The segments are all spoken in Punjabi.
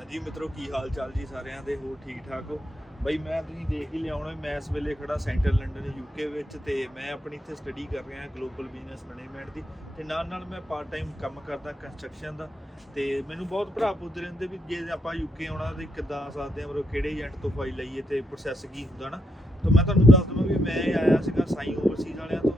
ਹਾਂਜੀ ਮਿੱਤਰੋ, ਕੀ ਹਾਲ ਚਾਲ ਜੀ ਸਾਰਿਆਂ ਦੇ? ਹੋਰ ਠੀਕ ਠਾਕ ਹੋ? ਬਈ, ਮੈਂ ਤੁਸੀਂ ਦੇਖ ਹੀ ਲਿਆਉਣਾ ਮੈਂ ਇਸ ਵੇਲੇ ਖੜਾ ਸੈਂਟਰ ਲੰਡਨ ਯੂਕੇ ਵਿੱਚ ਤੇ ਮੈਂ ਆਪਣੀ ਇੱਥੇ ਸਟੱਡੀ ਕਰ ਰਿਹਾ ਗਲੋਬਲ ਬਿਜ਼ਨਸ ਮੈਨੇਜਮੈਂਟ ਦੀ ਤੇ ਨਾਲ ਨਾਲ ਮੈਂ ਪਾਰਟ ਟਾਈਮ ਕੰਮ ਕਰਦਾ ਕੰਸਟਰਕਸ਼ਨ ਦਾ ਤੇ ਮੈਨੂੰ ਬਹੁਤ ਭਰਾ ਪੁੱਛਦੇ ਰਹਿੰਦੇ ਵੀ ਜੇ ਆਪਾਂ ਯੂਕੇ ਆਉਣਾ ਤੇ ਕਿੱਦਾਂ ਆ ਸਕਦੇ ਆ ਮਤਲਬ ਕਿਹੜੇ ਏਜੰਟ ਤੋਂ ਫਾਈਲ ਲਈਏ ਤੇ ਪ੍ਰੋਸੈਸ ਕੀ ਹੁੰਦਾ ਨਾ? ਤਾਂ ਮੈਂ ਤੁਹਾਨੂੰ ਦੱਸ ਦਵਾਂ ਵੀ ਮੈਂ ਆਇਆ ਸੀਗਾ ਸਾਈ ਓਵਰਸੀਜ਼ ਵਾਲਿਆਂ ਤੋਂ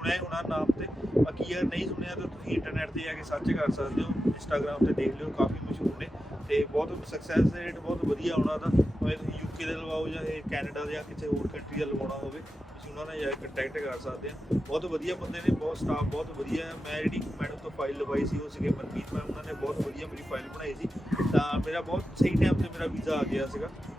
ਸੁਣਿਆ ਹੀ ਹੋਣਾ ਨਾਮ ਤੇ। ਬਾਕੀ ਯਾਰ ਨਹੀਂ ਸੁਣਿਆ ਤਾਂ ਤੁਸੀਂ ਇੰਟਰਨੈਟ ਤੇ ਜਾ ਕੇ ਸਰਚ ਕਰ ਸਕਦੇ ਹੋ। ਇੰਸਟਾਗ੍ਰam ਤੇ ਦੇਖ ਲਿਓ, ਕਾਫੀ ਮਸ਼ਹੂਰ ਨੇ ਤੇ ਬਹੁਤ ਸਕਸੈਸ ਰੇਟ ਬਹੁਤ ਵਧੀਆ ਉਹਨਾਂ ਦਾ। ਭਾਵੇਂ ਤੁਸੀਂ ਯੂਕੇ ਦੇ ਲਵਾਓ ਜਾਂ ਇਹ ਕੈਨੇਡਾ ਦੇ ਜਾਂ ਕਿਸੇ ਹੋਰ ਕੰਟਰੀ ਦਾ ਲਵਾਉਣਾ ਹੋਵੇ, ਤੁਸੀਂ ਉਹਨਾਂ ਨਾਲ ਜਾ ਕੇ ਕੰਟੈਕਟ ਕਰ ਸਕਦੇ ਆ ਬਹੁਤ ਵਧੀਆ ਬੰਦੇ ਨੇ, ਬਹੁਤ ਸਟਾਫ ਬਹੁਤ ਵਧੀਆ ਹੈ। ਮੈਂ ਜਿਹੜੀ ਮੈਡਮ ਤੋਂ ਫਾਈਲ ਲਵਾਈ ਸੀ, ਉਹ ਸੀਗੇ ਮਨਮੀਤ ਮੈਮ ਉਹਨਾਂ ਨੇ ਬਹੁਤ ਵਧੀਆ ਮੇਰੀ ਫਾਈਲ ਬਣਾਈ ਸੀ। ਤਾਂ ਮੇਰਾ ਬਹੁਤ ਸਹੀ ਟਾਈਮ ਤੇ ਮੇਰਾ ਵੀਜ਼ਾ ਆ ਗਿਆ ਸੀਗਾ।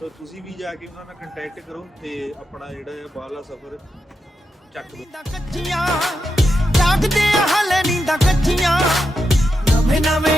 ਸੋ ਤੁਸੀਂ ਵੀ ਜਾ ਕੇ ਉਹਨਾਂ ਨਾਲ ਕੰਟੈਕਟ ਕਰੋ ਤੇ ਆਪਣਾ ਜਿਹੜਾ ਹੈ ਬਾਹਰਲਾ ਸਫ਼ਰ ਚੱਕ ਲਓ ਕੱਚੀਆਂ ਜਾਗਦੇ ਹਲੇ ਨੀਂਦਾਂ ਕੱਚੀਆਂ। ਨਵੇਂ ਨਵੇਂ